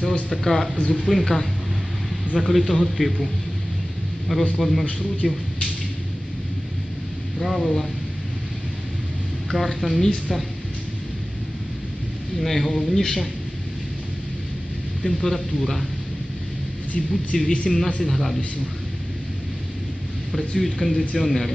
Це ось така зупинка закритого типу. Розклад маршрутів, правила, карта міста і найголовніше температура. В цій будці 18 градусів. Працюють кондиціонери.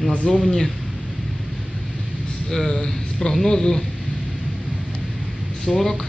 Назовні з прогнозу 40,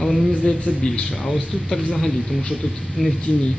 але мені здається більше. А ось тут так взагалі, тому що тут не в тіні.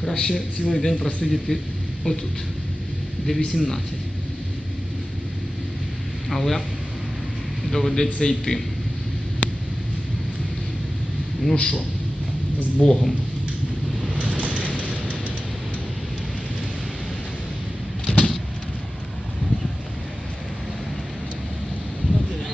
Краще цілий день просидіти отут, де 18. Але доведеться йти. Ну що, з Богом.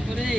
করে।